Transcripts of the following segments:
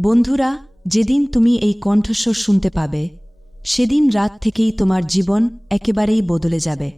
বন্ধুরা, যেদিন তুমি এই কণ্ঠস্বর শুনতে পাবে, সেদিন রাত থেকেই তোমার জীবন একেবারেই বদলে যাবে।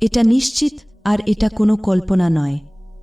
এটা নিশ্চিত আর এটা কোনো কল্পনা নয়।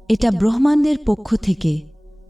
এটা ব্রহ্মাণ্ডের পক্ষ থেকে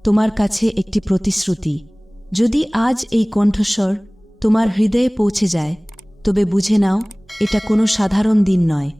তোমার কাছে একটি প্রতিশ্রুতি। যদি আজ এই কণ্ঠস্বর তোমার হৃদয়ে পৌঁছে যায়, তবে বুঝে নাও, এটা কোনো সাধারণ দিন নয়।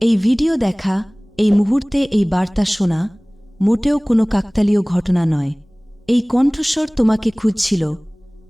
এই ভিডিও দেখা, এই মুহূর্তে এই বার্তা শোনা, মোটেও কোনো কাকতালীয় ঘটনা নয়। এই কণ্ঠস্বর তোমাকে খুঁজছিল,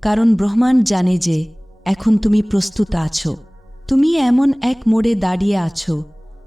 কারণ ব্রহ্মাণ্ড জানে যে এখন তুমি প্রস্তুত আছো। তুমি এমন এক মোড়ে দাঁড়িয়ে আছো,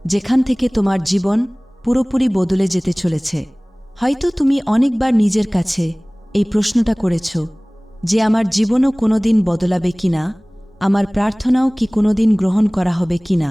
যেখান থেকে তোমার জীবন পুরোপুরি বদলে যেতে চলেছে। হয়তো তুমি অনেকবার নিজের কাছে এই প্রশ্নটা করেছ, যে আমার জীবনও কোনোদিন বদলাবে কিনা, আমার প্রার্থনাও কি কোনোদিন গ্রহণ করা হবে কিনা।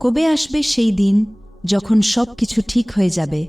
কবে আসবে সেই দিন যখন সব কিছু ঠিক হয়ে যাবে,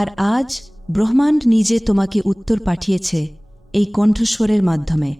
আর আজ ব্রহ্মাণ্ড নিজে তোমাকে উত্তর পাঠিয়েছে এই কণ্ঠস্বরের মাধ্যমে।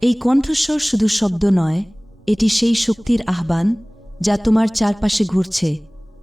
এই কণ্ঠস্বর শুধু শব্দ নয়, এটি সেই শক্তির আহ্বান যা তোমার চারপাশে ঘুরছে,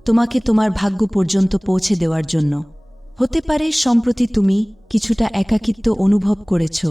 তোমাকে তোমার ভাগ্য পর্যন্ত পৌঁছে দেওয়ার জন্য। হতে পারে সম্প্রতি তুমি কিছুটা একাকিত্ব অনুভব করেছ,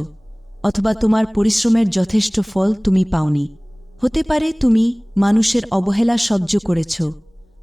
অথবা তোমার পরিশ্রমের যথেষ্ট ফল তুমি পাওনি। হতে পারে তুমি মানুষের অবহেলা সহ্য করেছ,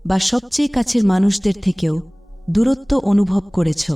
বা সবচেয়ে কাছের মানুষদের থেকেও দূরত্ব অনুভব করেছ।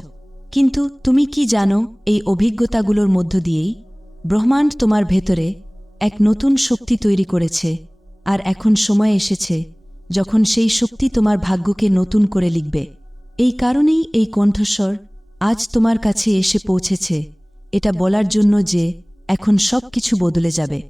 কিন্তু তুমি কি জানো এই অভিজ্ঞতাগুলোর মধ্য দিয়েই? ব্রহ্মাণ্ড তোমার ভেতরে এক নতুন শক্তি তৈরি করেছে, আর এখন সময় এসেছে যখন সেই শক্তি তোমার ভাগ্যকে নতুন করে লিখবে। এই কারণেই এই কণ্ঠস্বর আজ তোমার কাছে এসে পৌঁছেছে। এটা বলার জন্য যে এখন সব কিছু বদলে যাবে।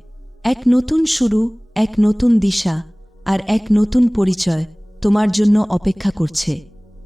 এক নতুন শুরু, এক নতুন দিশা, আর এক নতুন পরিচয় তোমার জন্য অপেক্ষা করছে।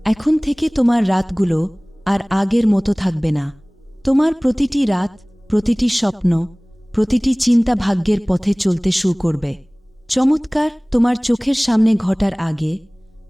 এখন থেকে তোমার রাতগুলো আর আগের মতো থাকবে না। তোমার প্রতিটি রাত, প্রতিটি স্বপ্ন, প্রতিটি চিন্তা ভাগ্যের পথে চলতে শুরু করবে। চমৎকার, তোমার চোখের সামনে ঘটার আগে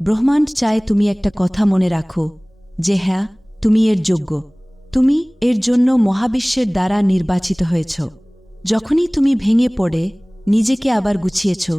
ব্রহ্মাণ্ড চায় তুমি একটা কথা মনে রাখো, যে হ্যাঁ তুমি এর যোগ্য। তুমি এর জন্য মহাবিশ্বের দ্বারা নির্বাচিত হয়েছ। যখনই তুমি ভেঙে পড়ে, নিজেকে আবার গুছিয়েছ,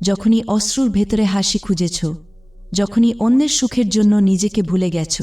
যখনই অশ্রুর ভেতরে হাসি খুঁজেছ, যখনই অন্যের সুখের জন্য নিজেকে ভুলে গেছ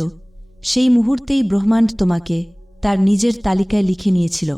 সেই মুহূর্তেই ব্রহ্মাণ্ড তোমাকে তার নিজের তালিকায় লিখে নিয়েছিল।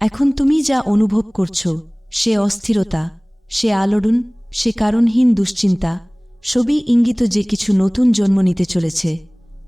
এখন তুমি যা অনুভব করছ, সে অস্থিরতা, সে আলোড়ন, সে কারণহীন দুশ্চিন্তা, সবই ইঙ্গিত যে কিছু নতুন জন্ম নিতে চলেছে,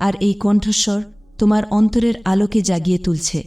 আর এই কণ্ঠস্বর তোমার অন্তরের আলোকে জাগিয়ে তুলছে।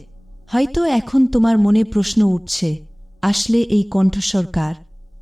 হয়তো এখন তোমার মনে প্রশ্ন উঠছে, আসলে এই কণ্ঠস্বর কার?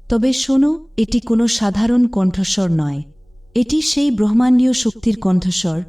তবে শোনো, এটি কোনো সাধারণ কণ্ঠস্বর নয়। এটি সেই ব্রহ্মাণ্ডীয় শক্তির কণ্ঠস্বর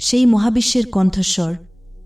সেই মহাবিশ্বের কণ্ঠস্বর,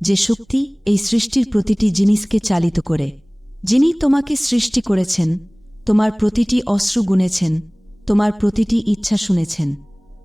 যে শক্তি এই সৃষ্টির প্রতিটি জিনিসকে চালিত করে। যিনি তোমাকে সৃষ্টি করেছেন, তোমার প্রতিটি অশ্রু গুনেছেন, তোমার প্রতিটি ইচ্ছা শুনেছেন।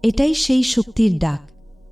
এটাই সেই শক্তির ডাক।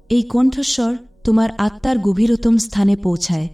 এই কণ্ঠস্বর তোমার আত্মার গভীরতম স্থানে পৌঁছায়।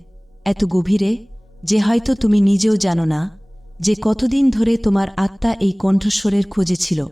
এত গভীরে, যে হয়তো তুমি নিজেও জানো না, যে কতদিন ধরে তোমার আত্মা এই কণ্ঠস্বরের খোঁজে ছিল।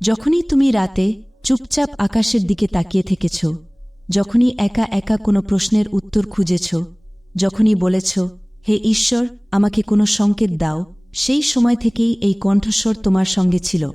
যখনই তুমি রাতে চুপচাপ আকাশের দিকে তাকিয়ে থেকেছ যখনই একা একা কোনো প্রশ্নের উত্তর খুঁজেছ, যখনই বলেছ, হে ঈশ্বর, আমাকে কোনো সংকেত দাও, সেই সময় থেকেই এই কণ্ঠস্বর তোমার সঙ্গে ছিল।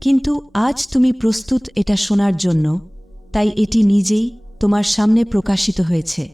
কিন্তু আজ তুমি প্রস্তুত এটা শোনার জন্য, তাই এটি নিজেই তোমার সামনে প্রকাশিত হয়েছে।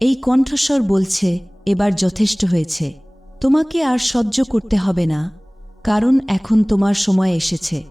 এই কণ্ঠস্বর বলছে, এবার যথেষ্ট হয়েছে। তোমাকে আর সহ্য করতে হবে না, কারণ এখন তোমার সময় এসেছে।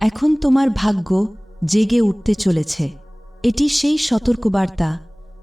এখন তোমার ভাগ্য জেগে উঠতে চলেছে। এটি সেই সতর্কবার্তা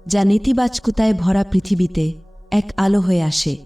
যা নেতিবাচকতায় ভরা পৃথিবীতে এক আলো হয়ে আসে।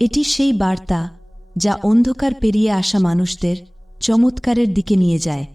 এটি সেই বার্তা যা অন্ধকার পেরিয়ে আসা মানুষদের চমৎকারের দিকে নিয়ে যায়।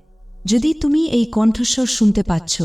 যদি তুমি এই কণ্ঠস্বর শুনতে পাচ্ছ,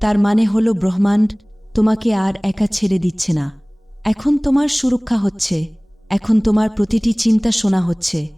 তার মানে হল, ব্রহ্মাণ্ড তোমাকে আর একা ছেড়ে দিচ্ছে না। এখন তোমার সুরক্ষা হচ্ছে, এখন তোমার প্রতিটি চিন্তা শোনা হচ্ছে,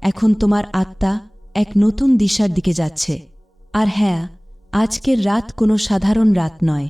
এখন তোমার আত্মা এক নতুন দিশার দিকে যাচ্ছে। আর হ্যাঁ আজকের রাত কোনো সাধারণ রাত নয়।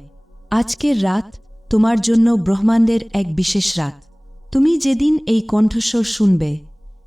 আজকের রাত তোমার জন্য ব্রহ্মাণ্ডের এক বিশেষ রাত। তুমি যেদিন এই কণ্ঠস্বর শুনবে,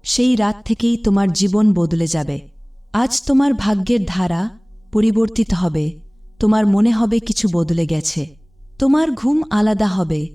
সেই রাত থেকেই তোমার জীবন বদলে যাবে। আজ তোমার ভাগ্যের ধারা পরিবর্তিত হবে, তোমার মনে হবে কিছু বদলে গেছে। তোমার ঘুম আলাদা হবে,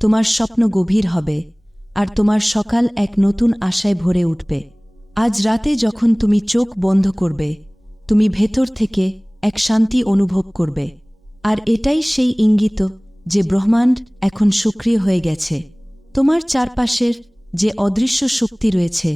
তোমার স্বপ্ন গভীর হবে, আর তোমার সকাল এক নতুন আশায় ভরে উঠবে। আজ রাতে যখন তুমি চোখ বন্ধ করবে, তুমি ভেতর থেকে এক শান্তি অনুভব করবে। আর এটাই সেই ইঙ্গিত যে ব্রহ্মাণ্ড এখন সক্রিয় হয়ে গেছে। তোমার চারপাশের যে অদৃশ্য শক্তি রয়েছে,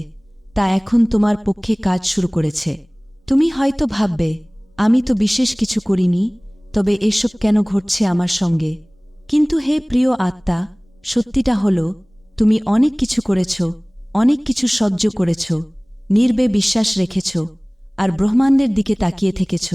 তা এখন তোমার পক্ষে কাজ শুরু করেছে। তুমি হয়তো ভাববে, আমি তো বিশেষ কিছু করিনি, তবে এসব কেন ঘটছে আমার সঙ্গে? কিন্তু হে প্রিয় আত্মা, সত্যিটা হল, তুমি অনেক কিছু করেছ, অনেক কিছু সহ্য করেছ, নির্বে বিশ্বাস রেখেছ, আর ব্রহ্মাণ্ডের দিকে তাকিয়ে থেকেছ।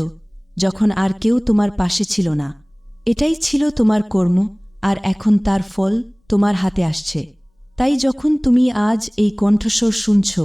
যখন আর কেউ তোমার পাশে ছিল না। এটাই ছিল তোমার কর্ম, আর এখন তার ফল তোমার হাতে আসছে। তাই যখন তুমি আজ এই কণ্ঠস্বর শুনছ,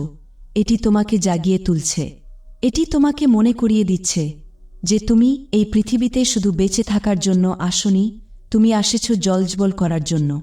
এটি তোমাকে জাগিয়ে তুলছে। এটি তোমাকে মনে করিয়ে দিচ্ছে যে তুমি এই পৃথিবীতে শুধু বেঁচে থাকার জন্য আসনি, তুমি আসেছ জলজবল করার জন্য।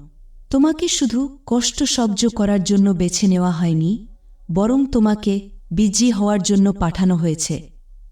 তোমাকে শুধু কষ্ট সহ্য করার জন্য বেছে নেওয়া হয়নি, বরং তোমাকে বিজি হওয়ার জন্য পাঠানো হয়েছে।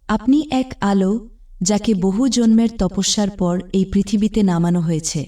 আপনি এক আলো যাকে বহু জন্মের তপস্যার পর এই পৃথিবীতে নামানো হয়েছে।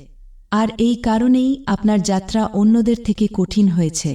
আর এই কারণেই আপনার যাত্রা অন্যদের থেকে কঠিন হয়েছে।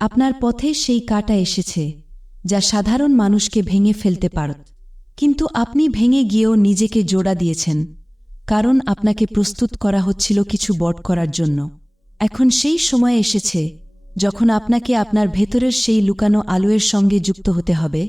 আপনার পথে সেই কাটা এসেছে, যা সাধারণ মানুষকে ভেঙে ফেলতে পারত কিন্তু আপনি ভেঙে গিয়েও নিজেকে জোড়া দিয়েছেন, কারণ আপনাকে প্রস্তুত করা হচ্ছিল কিছু বট করার জন্য। এখন সেই সময় এসেছে, যখন আপনাকে আপনার ভেতরের সেই লুকানো আলোয়ের সঙ্গে যুক্ত হতে হবে,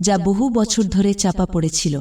যা বহু বছর ধরে চাপা পড়েছিল।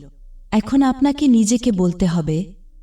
এখন আপনাকে নিজেকে বলতে হবে,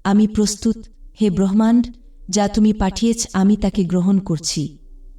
আমি প্রস্তুত, হে ব্রহ্মাণ্ড, যা তুমি পাঠিয়েছ, আমি তাকে গ্রহণ করছি।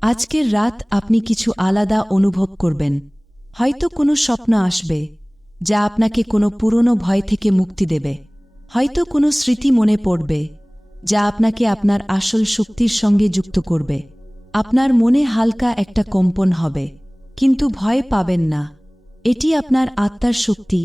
আজকের রাত আপনি কিছু আলাদা অনুভব করবেন। হয়তো কোনো স্বপ্ন আসবে, যা আপনাকে কোনো পুরনো ভয় থেকে মুক্তি দেবে। হয়তো কোনো স্মৃতি মনে পড়বে, যা আপনাকে আপনার আসল শক্তির সঙ্গে যুক্ত করবে। আপনার মনে হালকা একটা কম্পন হবে, কিন্তু ভয় পাবেন না। এটি আপনার আত্মার শক্তি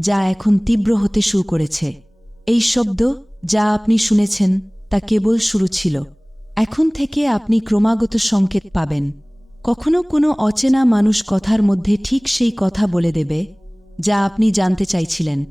যা এখন তীব্র হতে শুরু করেছে। এই শব্দ যা আপনি শুনেছেন, তা কেবল শুরু ছিল। এখন থেকে আপনি ক্রমাগত সংকেত পাবেন। কখনো কোনো অচেনা মানুষ কথার মধ্যে ঠিক সেই কথা বলে দেবে, যা আপনি জানতে চাইছিলেন।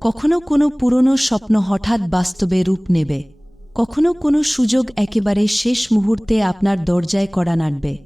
কখনো কোনো পুরনো স্বপ্ন হঠাৎ বাস্তবে রূপ নেবে। কখনো কোনো সুযোগ একেবারে শেষ মুহূর্তে আপনার দরজায় কড়া নাড়বে।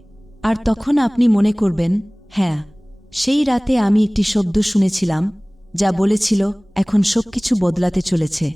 আর তখন আপনি মনে করবেন হ্যাঁ সেই রাতে আমি একটি শব্দ শুনেছিলাম যা বলেছিল, এখন সবকিছু বদলাতে চলেছে।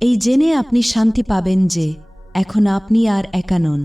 এই জেনে আপনি শান্তি পাবেন যে, এখন আপনি আর একা নন।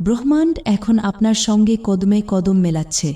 ব্রহ্মাণ্ড এখন আপনার সঙ্গে কদমে কদম মেলাচ্ছে।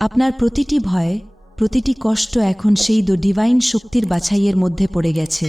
আপনার প্রতিটি ভয়, প্রতিটি কষ্ট এখন সেই দো ডিভাইন শক্তির বাছাইয়ের মধ্যে পড়ে গেছে।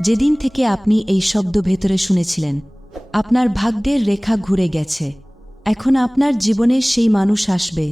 যেদিন থেকে আপনি এই শব্দ ভেতরে শুনেছিলেন, আপনার ভাগ্যের রেখা ঘুরে গেছে। এখন আপনার জীবনে সেই মানুষ আসবে,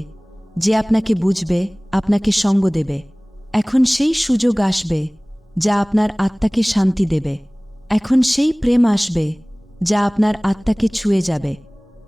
যে আপনাকে বুঝবে, আপনাকে সঙ্গ দেবে। এখন সেই সুযোগ আসবে যা আপনার আত্মাকে শান্তি দেবে। এখন সেই প্রেম আসবে যা আপনার আত্মাকে ছুঁয়ে যাবে।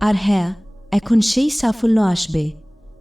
আর হ্যাঁ এখন সেই সাফল্য আসবে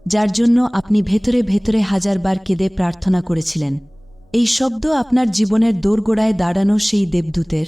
যার জন্য আপনি ভেতরে ভেতরে হাজারবার কেঁদে প্রার্থনা করেছিলেন। এই শব্দ আপনার জীবনের দোরগোড়ায় দাঁড়ানো সেই দেবদূতের,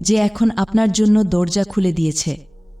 যে এখন আপনার জন্য দরজা খুলে দিয়েছে।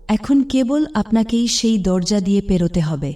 এখন কেবল আপনাকেই সেই দরজা দিয়ে পেরোতে হবে।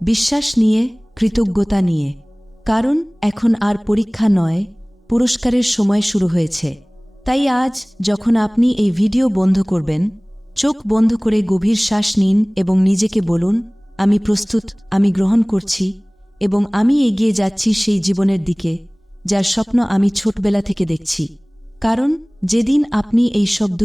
বিশ্বাস নিয়ে, কৃতজ্ঞতা নিয়ে। কারণ এখন আর পরীক্ষা নয়, পুরস্কারের সময় শুরু হয়েছে। তাই আজ যখন আপনি এই ভিডিও বন্ধ করবেন, চোখ বন্ধ করে গভীর শ্বাস নিন এবং নিজেকে বলুন, আমি প্রস্তুত, আমি গ্রহণ করছি এবং আমি এগিয়ে যাচ্ছি সেই জীবনের দিকে, যার স্বপ্ন আমি ছোটবেলা থেকে দেখছি। কারণ যেদিন আপনি এই শব্দ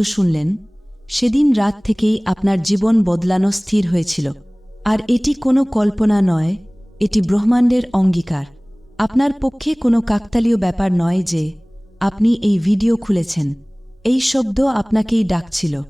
শুনলেন, সেদিন রাত থেকেই আপনার জীবন বদলানো স্থির হয়েছিল। আর এটি কোনো কল্পনা নয়, এটি ব্রহ্মাণ্ডের অঙ্গীকার। আপনার পক্ষে কোনো কাকতালীয় ব্যাপার নয় যে, আপনি এই ভিডিও খুলেছেন। এই শব্দ আপনাকেই ডাকছিল।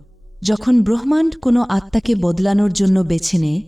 যখন ব্রহ্মাণ্ড কোনো আত্মাকে বদলানোর জন্য বেছে নেয়,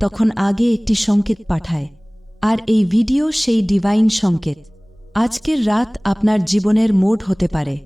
তখন আগে একটি সংকেত পাঠায়, আর এই ভিডিও সেই ডিভাইন সংকেত। আজকের রাত আপনার জীবনের মোড হতে পারে।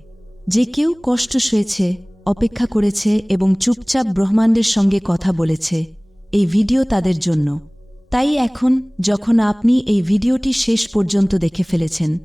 যে কেউ কষ্ট সয়েছে, অপেক্ষা করেছে এবং চুপচাপ ব্রহ্মাণ্ডের সঙ্গে কথা বলেছে, এই ভিডিও তাদের জন্য। তাই এখন, যখন আপনি এই ভিডিওটি শেষ পর্যন্ত দেখে ফেলেছেন,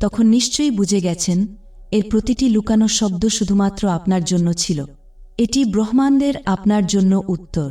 তখন নিশ্চয়ই বুঝে গেছেন, এর প্রতিটি লুকানো শব্দ শুধুমাত্র আপনার জন্য ছিল। এটি ব্রহ্মাণ্ডের আপনার জন্য উত্তর।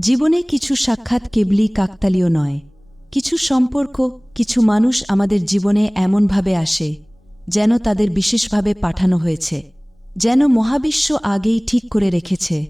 জীবনে কিছু সাক্ষাৎ কেবলি কাকতালীয় নয়। কিছু সম্পর্ক, কিছু মানুষ আমাদের জীবনে এমনভাবে আসে, যেন তাদের বিশেষভাবে পাঠানো হয়েছে, যেন মহাবিশ্ব আগেই ঠিক করে রেখেছে,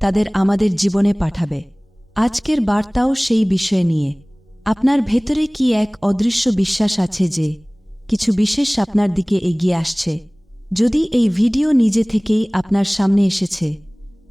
তাদের আমাদের জীবনে পাঠাবে। আজকের বার্তাও সেই বিষয় নিয়ে। আপনার ভেতরে কি এক অদৃশ্য বিশ্বাস আছে যে, কিছু বিশেষ আপনার দিকে এগিয়ে আসছে? যদি এই ভিডিও নিজে থেকেই আপনার সামনে এসেছে,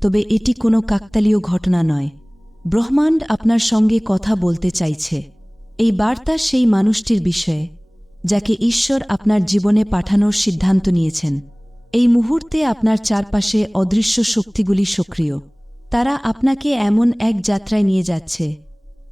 তবে এটি কোনো কাকতালীয় ঘটনা নয়। ব্রহ্মাণ্ড আপনার সঙ্গে কথা বলতে চাইছে। এই বার্তা সেই মানুষটির বিষয়ে, যাকে ঈশ্বর আপনার জীবনে পাঠানোর সিদ্ধান্ত নিয়েছেন। এই মুহূর্তে আপনার চারপাশে অদৃশ্য শক্তিগুলি সক্রিয়। তারা আপনাকে এমন এক যাত্রায় নিয়ে যাচ্ছে,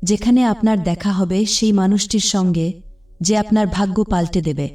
যেখানে আপনার দেখা হবে সেই মানুষটির সঙ্গে যে আপনার ভাগ্য পাল্টে দেবে।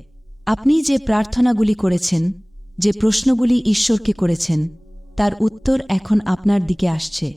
আপনি যে প্রার্থনাগুলি করেছেন, যে প্রশ্নগুলি ঈশ্বরকে করেছেন, তার উত্তর এখন আপনার দিকে আসছে।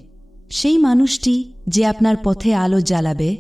সেই মানুষটি যে আপনার পথে আলো জ্বালাবে,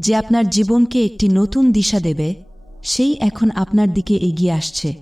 যে আপনার জীবনকে একটি নতুন দিশা দেবে, সেই এখন আপনার দিকে এগিয়ে আসছে।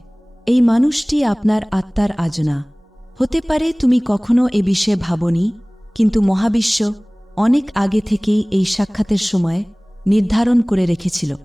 এই মানুষটি আপনার আত্মার আজনা। হতে পারে তুমি কখনো এ বিষয়ে ভাবনি কিন্তু মহাবিশ্ব অনেক আগে থেকেই এই সাক্ষাতের সময় নির্ধারণ করে রেখেছিল।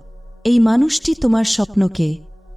এই মানুষটি তোমার স্বপ্নকে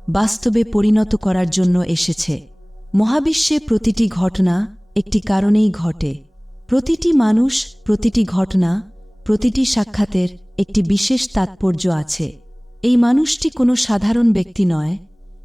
বাস্তবে পরিণত করার জন্য এসেছে। মহাবিশ্বে প্রতিটি ঘটনা একটি কারণেই ঘটে। প্রতিটি মানুষ, প্রতিটি ঘটনা, প্রতিটি সাক্ষাতের একটি বিশেষ তাৎপর্য আছে। এই মানুষটি কোনো সাধারণ ব্যক্তি নয়।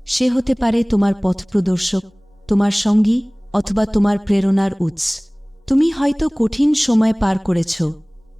সে হতে পারে তোমার পথপ্রদর্শক, তোমার সঙ্গী অথবা তোমার প্রেরণার উৎস। তুমি হয়তো কঠিন সময় পার করেছ,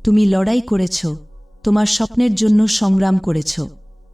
তুমি লড়াই করেছ, তোমার স্বপ্নের জন্য সংগ্রাম করেছ,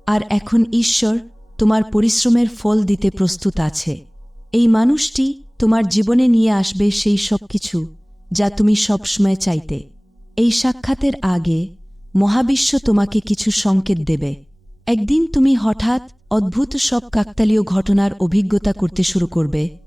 আর এখন ঈশ্বর তোমার পরিশ্রমের ফল দিতে প্রস্তুত আছে। এই মানুষটি তোমার জীবনে নিয়ে আসবে সেই সব কিছু যা তুমি সবসময় চাইতে। এই সাক্ষাতের আগে মহাবিশ্ব তোমাকে কিছু সংকেত দেবে। একদিন তুমি হঠাৎ অদ্ভুত সব কাকতালীয় ঘটনার অভিজ্ঞতা করতে শুরু করবে।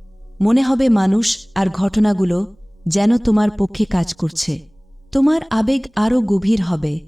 মনে হবে মানুষ আর ঘটনাগুলো যেন তোমার পক্ষে কাজ করছে। তোমার আবেগ আরও গভীর হবে।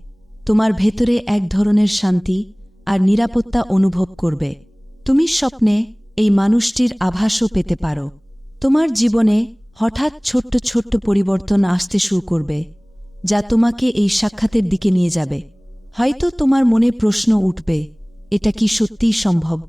তোমার ভেতরে এক ধরনের শান্তি আর নিরাপত্তা অনুভব করবে। তুমি স্বপ্নে এই মানুষটির আভাসও পেতে পারো। তোমার জীবনে হঠাৎ ছোট্ট ছোট্ট পরিবর্তন আসতে শুরু করবে, যা তোমাকে এই সাক্ষাতের দিকে নিয়ে যাবে। হয়তো তোমার মনে প্রশ্ন উঠবে, এটা কি সত্যিই সম্ভব?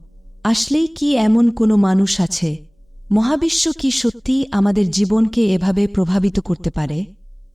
আসলেই কি এমন কোনো মানুষ আছে? মহাবিশ্ব কি সত্যি আমাদের জীবনকে এভাবে প্রভাবিত করতে পারে?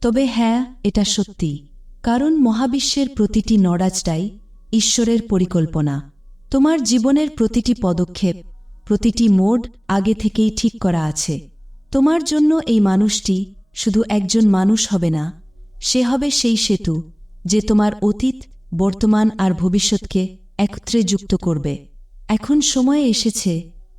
তবে হ্যাঁ এটা সত্যি। কারণ মহাবিশ্বের প্রতিটি নড়াজটাই ঈশ্বরের পরিকল্পনা। তোমার জীবনের প্রতিটি পদক্ষেপ, প্রতিটি মোড আগে থেকেই ঠিক করা আছে। তোমার জন্য এই মানুষটি শুধু একজন মানুষ হবে না, সে হবে সেই সেতু যে তোমার অতীত, বর্তমান আর ভবিষ্যৎকে একত্রে যুক্ত করবে। এখন সময় এসেছে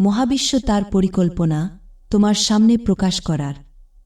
মহাবিশ্ব তার পরিকল্পনা তোমার সামনে প্রকাশ করার।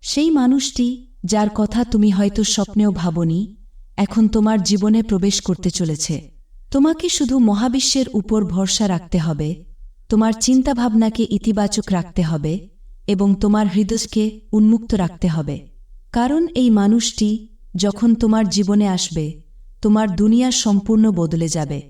সেই মানুষটি যার কথা তুমি হয়তো স্বপ্নেও ভাবনি, এখন তোমার জীবনে প্রবেশ করতে চলেছে। তোমাকে শুধু মহাবিশ্বের উপর ভরসা রাখতে হবে, তোমার চিন্তাভাবনাকে ইতিবাচক রাখতে হবে এবং তোমার হৃদয়কে উন্মুক্ত রাখতে হবে। কারণ এই মানুষটি যখন তোমার জীবনে আসবে, তোমার দুনিয়া সম্পূর্ণ বদলে যাবে।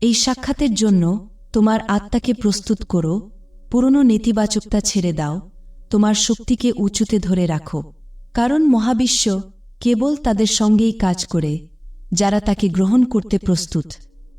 এই সাক্ষাতের জন্য তোমার আত্মাকে প্রস্তুত করো পুরনো নেতিবাচকতা ছেড়ে দাও, তোমার শক্তিকে উঁচুতে ধরে রাখো। কারণ মহাবিশ্ব কেবল তাদের সঙ্গেই কাজ করে, যারা তাকে গ্রহণ করতে প্রস্তুত।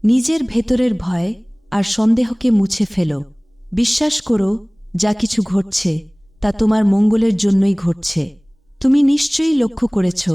নিজের ভেতরের ভয় আর সন্দেহকে মুছে ফেলো। বিশ্বাস করো, যা কিছু ঘটছে, তা তোমার মঙ্গলের জন্যই ঘটছে। তুমি নিশ্চয়ই লক্ষ্য করেছ,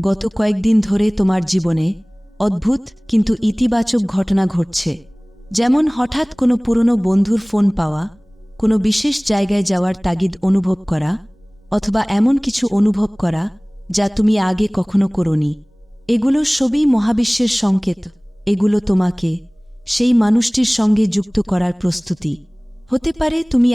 গত কয়েকদিন ধরে তোমার জীবনে অদ্ভুত কিন্তু ইতিবাচক ঘটনা ঘটছে। যেমন হঠাৎ কোনো পুরনো বন্ধুর ফোন পাওয়া কোনো বিশেষ জায়গায় যাওয়ার তাগিদ অনুভব করা অথবা এমন কিছু অনুভব করা যা তুমি আগে কখনো করনি। এগুলো সবই মহাবিশ্বের সংকেত। এগুলো তোমাকে, সেই মানুষটির সঙ্গে যুক্ত করার প্রস্তুতি। হতে পারে তুমি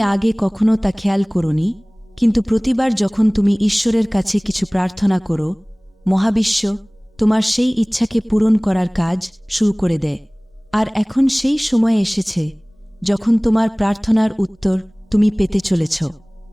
আগে কখনো তা খেয়াল করনি, কিন্তু প্রতিবার যখন তুমি ঈশ্বরের কাছে কিছু প্রার্থনা করো, মহাবিশ্ব তোমার সেই ইচ্ছাকে পূরণ করার কাজ শুরু করে দেয়। আর এখন সেই সময় এসেছে যখন তোমার প্রার্থনার উত্তর তুমি পেতে চলেছ।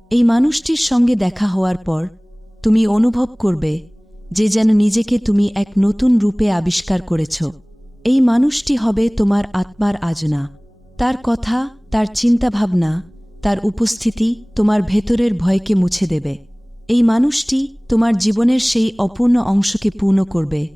এই মানুষটির সঙ্গে দেখা হওয়ার পর তুমি অনুভব করবে যে যেন নিজেকে তুমি এক নতুন রূপে আবিষ্কার করেছ। এই মানুষটি হবে তোমার আত্মার আজনা। তার কথা, তার চিন্তাভাবনা, তার উপস্থিতি তোমার ভেতরের ভয়কে মুছে দেবে। এই মানুষটি তোমার জীবনের সেই অপূর্ণ অংশকে পূর্ণ করবে,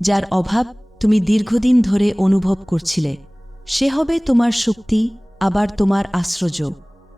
যার অভাব তুমি দীর্ঘদিন ধরে অনুভব করছিলে। সে হবে তোমার শক্তি, আবার তোমার আশ্রয়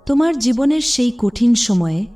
তোমার জীবনের সেই কঠিন সময়ে,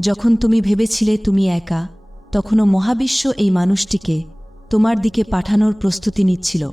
যখন তুমি ভেবেছিলে তুমি একা, তখনও মহাবিশ্ব এই মানুষটিকে তোমার দিকে পাঠানোর প্রস্তুতি নিচ্ছিল।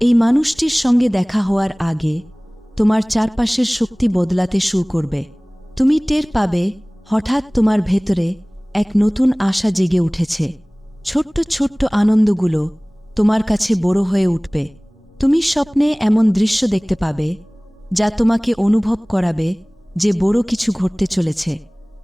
এই মানুষটির সঙ্গে দেখা হওয়ার আগে, তোমার চারপাশের শক্তি বদলাতে শুরু করবে। তুমি টের পাবে, হঠাৎ তোমার ভেতরে এক নতুন আশা জেগে উঠেছে। ছোট্ট ছোট্ট আনন্দগুলো তোমার কাছে বড় হয়ে উঠবে। তুমি স্বপ্নে এমন দৃশ্য দেখতে পাবে, যা তোমাকে অনুভব করাবে যে বড় কিছু ঘটতে চলেছে।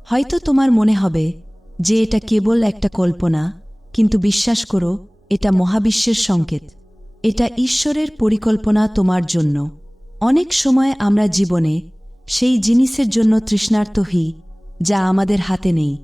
হয়তো তোমার মনে হবে যে এটা কেবল একটা কল্পনা, কিন্তু বিশ্বাস করো, এটা মহাবিশ্বের সংকেত। এটা ঈশ্বরের পরিকল্পনা তোমার জন্য। অনেক সময় আমরা জীবনে সেই জিনিসের জন্য তৃষ্ণার্ত হই, যা আমাদের হাতে নেই।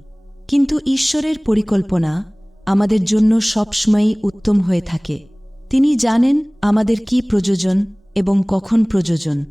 কিন্তু ঈশ্বরের পরিকল্পনা আমাদের জন্য সবসময়ই উত্তম হয়ে থাকে। তিনি জানেন আমাদের কি প্রয়োজন এবং কখন প্রয়োজন।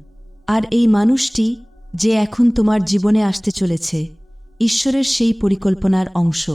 আর এই মানুষটি যে এখন তোমার জীবনে আসতে চলেছে, ঈশ্বরের সেই পরিকল্পনার অংশ।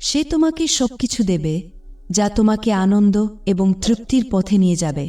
সে তোমাকে সবকিছু দেবে, যা তোমাকে আনন্দ এবং তৃপ্তির পথে নিয়ে যাবে।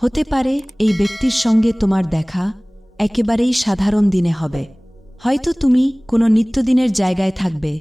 হতে পারে এই ব্যক্তির সঙ্গে তোমার দেখা একেবারেই সাধারণ দিনে হবে। হয়তো তুমি কোনো নিত্যদিনের জায়গায় থাকবে,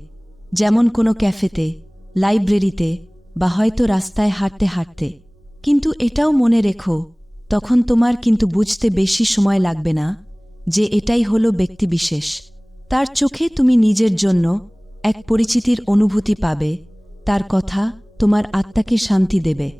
যেমন কোনো ক্যাফেতে, লাইব্রেরিতে বা হয়তো রাস্তায় হাঁটতে হাঁটতে। কিন্তু এটাও মনে রেখো, তখন তোমার কিন্তু বুঝতে বেশি সময় লাগবে না যে এটাই হলো ব্যক্তিবিশেষ তার চোখে তুমি নিজের জন্য এক পরিচিতির অনুভূতি পাবে, তার কথা তোমার আত্মাকে শান্তি দেবে।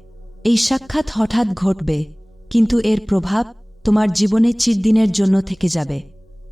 এই সাক্ষাৎ হঠাৎ ঘটবে, কিন্তু এর প্রভাব তোমার জীবনে চিরদিনের জন্য থেকে যাবে।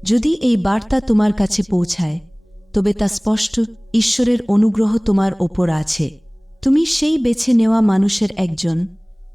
যদি এই বার্তা তোমার কাছে পৌঁছায়, তবে তা স্পষ্ট ঈশ্বরের অনুগ্রহ তোমার ওপর আছে। তুমি সেই বেছে নেওয়া মানুষের একজন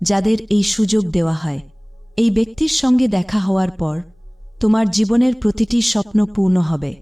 যাদের এই সুযোগ দেওয়া হয়। এই ব্যক্তির সঙ্গে দেখা হওয়ার পর, তোমার জীবনের প্রতিটি স্বপ্ন পূর্ণ হবে।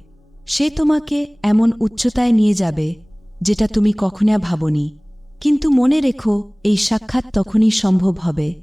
সে তোমাকে এমন উচ্চতায় নিয়ে যাবে, যেটা তুমি কখনো ভাবনি। কিন্তু মনে রেখো, এই সাক্ষাৎ তখনই সম্ভব হবে,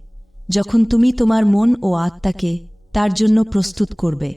যখন তুমি তোমার মন ও আত্মাকে তার জন্য প্রস্তুত করবে।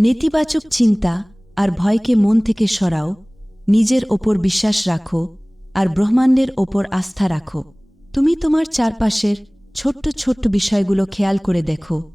নেতিবাচক চিন্তা আর ভয়কে মন থেকে সরাও, নিজের ওপর বিশ্বাস রাখো আর ব্রহ্মাণ্ডের ওপর আস্থা রাখো। তুমি তোমার চারপাশের ছোট্ট ছোট্ট বিষয়গুলো খেয়াল করে দেখো,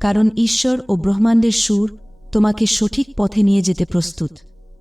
কারণ ঈশ্বর ও ব্রহ্মাণ্ডের সুর তোমাকে সঠিক পথে নিয়ে যেতে প্রস্তুত।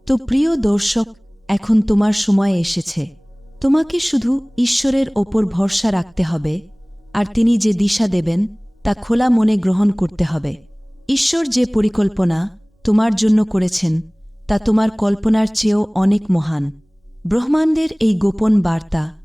তো প্রিয় দর্শক, এখন তোমার সময় এসেছে। তোমাকে শুধু ঈশ্বরের ওপর ভরসা রাখতে হবে, আর তিনি যে দিশা দেবেন, তা খোলা মনে গ্রহণ করতে হবে। ঈশ্বর যে পরিকল্পনা তোমার জন্য করেছেন, তা তোমার কল্পনার চেয়েও অনেক মহান। ব্রহ্মাণ্ডের এই গোপন বার্তা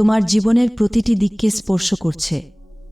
তোমার জীবনের প্রতিটি দিককে স্পর্শ করছে।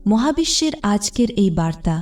মহাবিশ্বের আজকের এই বার্তা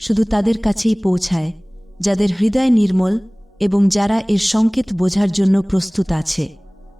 শুধু তাদের কাছেই পৌঁছায়, যাদের হৃদয় নির্মল এবং যারা এর সংকেত বোঝার জন্য প্রস্তুত আছে।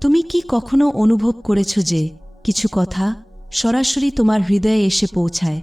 তুমি কি কখনো অনুভব করেছ যে কিছু কথা সরাসরি তোমার হৃদয়ে এসে পৌঁছায়,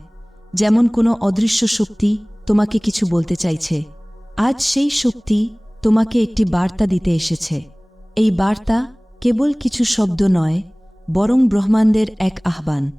যেমন কোনো অদৃশ্য শক্তি তোমাকে কিছু বলতে চাইছে? আজ সেই শক্তি তোমাকে একটি বার্তা দিতে এসেছে। এই বার্তা কেবল কিছু শব্দ নয় বরং ব্রহ্মাণ্ডের এক আহ্বান।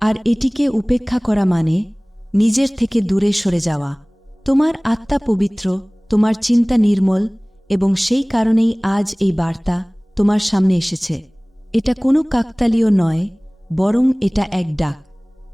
আর এটিকে উপেক্ষা করা মানে নিজের থেকে দূরে সরে যাওয়া। তোমার আত্মা পবিত্র, তোমার চিন্তা নির্মল, এবং সেই কারণেই আজ এই বার্তা তোমার সামনে এসেছে। এটা কোনো কাকতালীয় নয়, বরং এটা এক ডাক।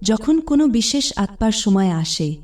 যখন কোনো বিশেষ আত্মার সময় আসে,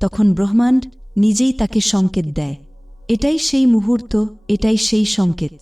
তখন ব্রহ্মাণ্ড নিজেই তাকে সংকেত দেয়। এটাই সেই মুহূর্ত, এটাই সেই সংকেত।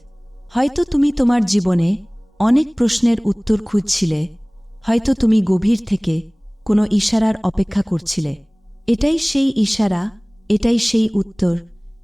হয়তো তুমি তোমার জীবনে অনেক প্রশ্নের উত্তর খুঁজছিলে, হয়তো তুমি গভীর থেকে কোনো ইশারার অপেক্ষা করছিলে। এটাই সেই ইশারা, এটাই সেই উত্তর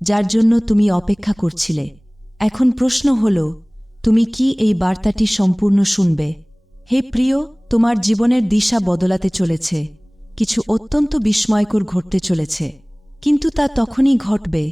যার জন্য তুমি অপেক্ষা করছিলে। এখন প্রশ্ন হল, তুমি কি এই বার্তাটি সম্পূর্ণ শুনবে? হে প্রিয়, তোমার জীবনের দিশা বদলাতে চলেছে, কিছু অত্যন্ত বিস্ময়কর ঘটতে চলেছে, কিন্তু তা তখনই ঘটবে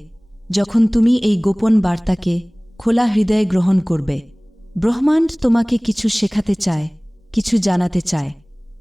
যখন তুমি এই গোপন বার্তাকে খোলা হৃদয়ে গ্রহণ করবে। ব্রহ্মাণ্ড তোমাকে কিছু শেখাতে চায়, কিছু জানাতে চায়।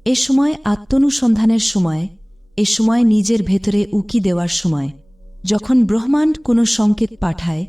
এ সময় আত্মনুসন্ধানের সময়, এ সময় নিজের ভেতরে উকি দেওয়ার সময়। যখন ব্রহ্মাণ্ড কোনো সংকেত পাঠায়,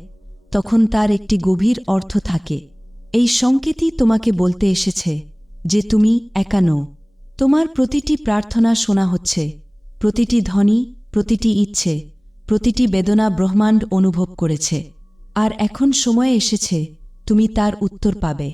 তখন তার একটি গভীর অর্থ থাকে। এই সংকেতই তোমাকে বলতে এসেছে যে তুমি একা নও। তোমার প্রতিটি প্রার্থনা শোনা হচ্ছে, প্রতিটি ধ্বনি, প্রতিটি ইচ্ছে, প্রতিটি বেদনা ব্রহ্মাণ্ড অনুভব করেছে। আর এখন সময় এসেছে তুমি তার উত্তর পাবে।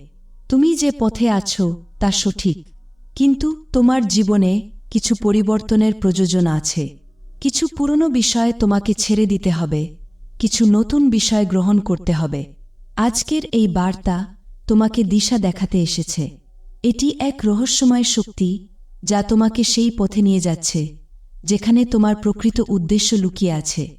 তুমি যে পথে আছো, তা সঠিক। কিন্তু তোমার জীবনে কিছু পরিবর্তনের প্রয়োজন আছে। কিছু পুরনো বিষয় তোমাকে ছেড়ে দিতে হবে। কিছু নতুন বিষয় গ্রহণ করতে হবে। আজকের এই বার্তা তোমাকে দিশা দেখাতে এসেছে। এটি এক রহস্যময় শক্তি যা তোমাকে সেই পথে নিয়ে যাচ্ছে, যেখানে তোমার প্রকৃত উদ্দেশ্য লুকিয়ে আছে।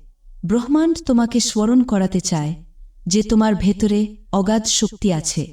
ব্রহ্মাণ্ড তোমাকে স্মরণ করাতে চায় যে তোমার ভেতরে অগাধ শক্তি আছে।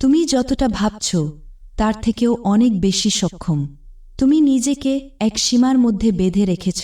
তুমি যতটা ভাবছ, তার থেকেও অনেক বেশি সক্ষম। তুমি নিজেকে এক সীমার মধ্যে বেঁধে রেখেছ,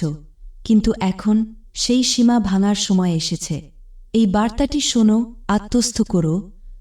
কিন্তু এখন সেই সীমা ভাঙার সময় এসেছে। এই বার্তাটি শোনো, আত্মস্থ করো,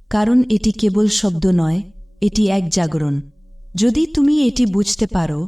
কারণ এটি কেবল শব্দ নয়, এটি এক জাগরণ। যদি তুমি এটি বুঝতে পারো,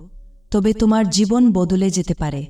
তবে তোমার জীবন বদলে যেতে পারে।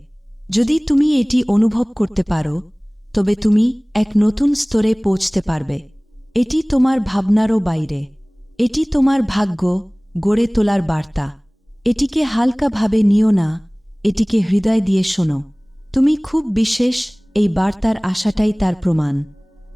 যদি তুমি এটি অনুভব করতে পারো তবে তুমি এক নতুন স্তরে পৌঁছতে পারবে। এটি তোমার ভাবনারও বাইরে। এটি তোমার ভাগ্য গড়ে তোলার বার্তা। এটিকে হালকাভাবে নিও না, এটিকে হৃদয় দিয়ে শোনো। তুমি খুব বিশেষ, এই বার্তার আশাটাই তার প্রমাণ।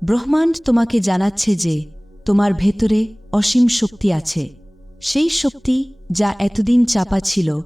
ব্রহ্মাণ্ড তোমাকে জানাচ্ছে যে তোমার ভেতরে অসীম শক্তি আছে। সেই শক্তি যা এতদিন চাপা ছিল,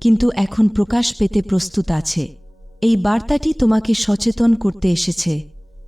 কিন্তু এখন প্রকাশ পেতে প্রস্তুত আছে। এই বার্তাটি তোমাকে সচেতন করতে এসেছে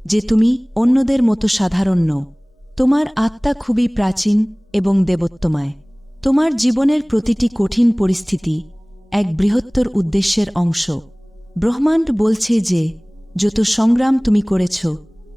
যে তুমি অন্যদের মতো সাধারণ নও। তোমার আত্মা খুবই প্রাচীন এবং দেবত্বময় তোমার জীবনের প্রতিটি কঠিন পরিস্থিতি এক বৃহত্তর উদ্দেশ্যের অংশ। ব্রহ্মাণ্ড বলছে যে, যত সংগ্রাম তুমি করেছ,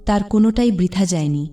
তার কোনোটাই বৃথা যায়নি।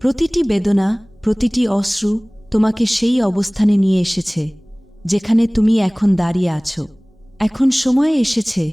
প্রতিটি বেদনা, প্রতিটি অশ্রু তোমাকে সেই অবস্থানে নিয়ে এসেছে, যেখানে তুমি এখন দাঁড়িয়ে আছো। এখন সময় এসেছে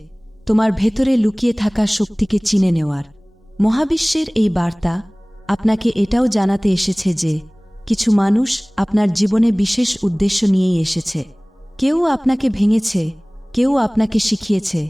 তোমার ভেতরে লুকিয়ে থাকা শক্তিকে চিনে নেওয়ার। মহাবিশ্বের এই বার্তা আপনাকে এটাও জানাতে এসেছে যে, কিছু মানুষ আপনার জীবনে বিশেষ উদ্দেশ্য নিয়েই এসেছে। কেউ আপনাকে ভেঙেছে, কেউ আপনাকে শিখিয়েছে,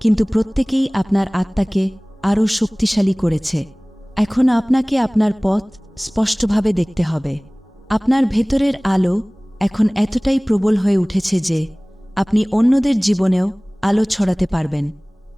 কিন্তু প্রত্যেকেই আপনার আত্মাকে আরও শক্তিশালী করেছে। এখন আপনাকে আপনার পথ স্পষ্টভাবে দেখতে হবে। আপনার ভেতরের আলো এখন এতটাই প্রবল হয়ে উঠেছে যে, আপনি অন্যদের জীবনেও আলো ছড়াতে পারবেন।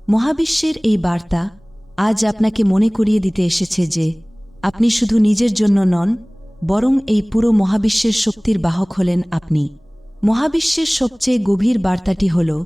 মহাবিশ্বের এই বার্তা আজ আপনাকে মনে করিয়ে দিতে এসেছে যে, আপনি শুধু নিজের জন্য নন, বরং এই পুরো মহাবিশ্বের শক্তির বাহক হলেন আপনি। মহাবিশ্বের সবচেয়ে গভীর বার্তাটি হল,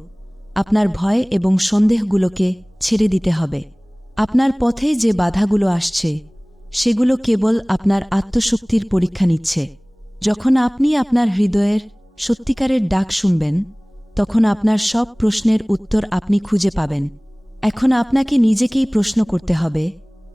আপনার ভয় এবং সন্দেহগুলোকে ছেড়ে দিতে হবে। আপনার পথে যে বাধাগুলো আসছে, সেগুলো কেবল আপনার আত্মশক্তির পরীক্ষা নিচ্ছে। যখন আপনি আপনার হৃদয়ের সত্যিকারের ডাক শুনবেন তখন আপনার সব প্রশ্নের উত্তর আপনি খুঁজে পাবেন। এখন আপনাকে নিজেকেই প্রশ্ন করতে হবে,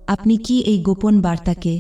আপনি কি এই গোপন বার্তাকে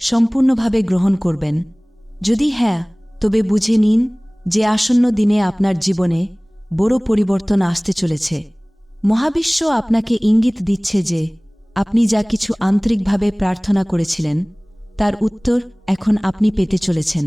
সম্পূর্ণভাবে গ্রহণ করবেন? যদি হ্যাঁ তবে বুঝে নিন যে আসন্ন দিনে আপনার জীবনে বড় পরিবর্তন আসতে চলেছে। মহাবিশ্ব আপনাকে ইঙ্গিত দিচ্ছে যে আপনি যা কিছু আন্তরিকভাবে প্রার্থনা করেছিলেন, তার উত্তর এখন আপনি পেতে চলেছেন।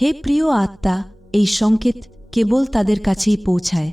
হে প্রিয় আত্মা, এই সংকেত কেবল তাদের কাছেই পৌঁছায়,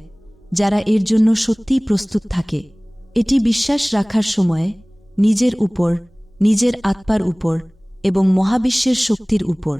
যারা এর জন্য সত্যিই প্রস্তুত থাকে। এটি বিশ্বাস রাখার সময় নিজের উপর, নিজের আত্মার উপর এবং মহাবিশ্বের শক্তির উপর।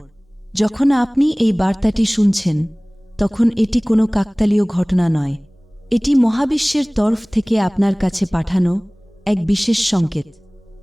যখন আপনি এই বার্তাটি শুনছেন, তখন এটি কোনো কাকতালীয় ঘটনা নয়। এটি মহাবিশ্বের তরফ থেকে আপনার কাছে পাঠানো এক বিশেষ সংকেত।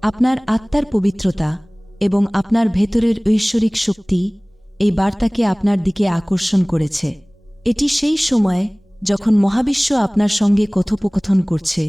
আপনার আত্মার পবিত্রতা এবং আপনার ভেতরের ঐশ্বরিক শক্তি এই বার্তাকে আপনার দিকে আকর্ষণ করেছে। এটি সেই সময় যখন মহাবিশ্ব আপনার সঙ্গে কথোপকথন করছে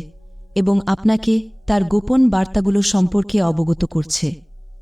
এবং আপনাকে তার গোপন বার্তাগুলো সম্পর্কে অবগত করছে।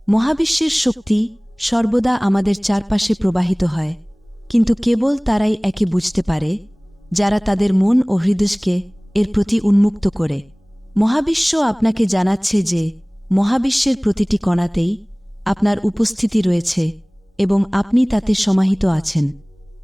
মহাবিশ্বের শক্তি সর্বদা আমাদের চারপাশে প্রবাহিত হয়, কিন্তু কেবল তারাই একে বুঝতে পারে, যারা তাদের মন ও হৃদয়কে এর প্রতি উন্মুক্ত করে। মহাবিশ্ব আপনাকে জানাচ্ছে যে মহাবিশ্বের প্রতিটি কণাতেই আপনার উপস্থিতি রয়েছে এবং আপনি তাতে সমাহিত আছেন।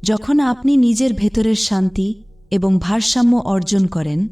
যখন আপনি নিজের ভেতরের শান্তি এবং ভারসাম্য অর্জন করেন,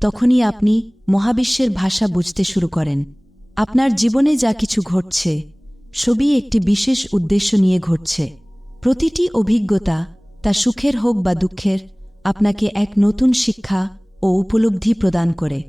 তখনই আপনি মহাবিশ্বের ভাষা বুঝতে শুরু করেন। আপনার জীবনে যা কিছু ঘটছে, সবই একটি বিশেষ উদ্দেশ্য নিয়ে ঘটছে। প্রতিটি অভিজ্ঞতা, তা সুখের হোক বা দুঃখের, আপনাকে এক নতুন শিক্ষা ও উপলব্ধি প্রদান করে।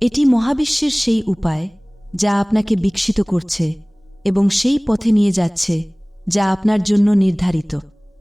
এটি মহাবিশ্বের সেই উপায় যা আপনাকে বিকশিত করছে এবং সেই পথে নিয়ে যাচ্ছে যা আপনার জন্য নির্ধারিত।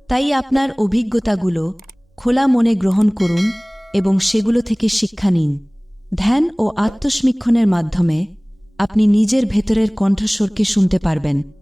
তাই আপনার অভিজ্ঞতাগুলো খোলা মনে গ্রহণ করুন এবং সেগুলো থেকে শিক্ষা নিন। ধ্যান ও আত্মসমীক্ষণের মাধ্যমে আপনি নিজের ভেতরের কণ্ঠস্বরকে শুনতে পারবেন।